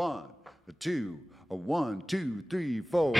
One, a two, a one, two, three, four.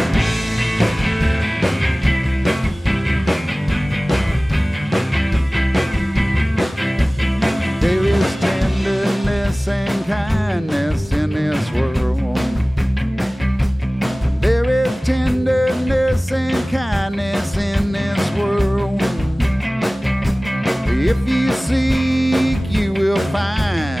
If you seek, you will find.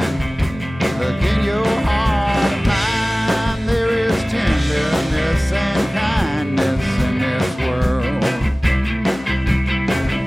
Look in your heart and mind, there is tenderness and kindness in this world.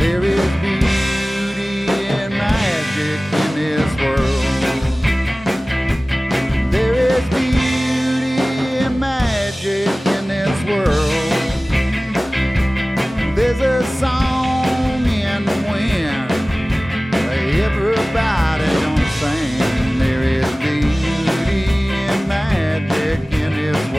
There is beauty and magic in this world.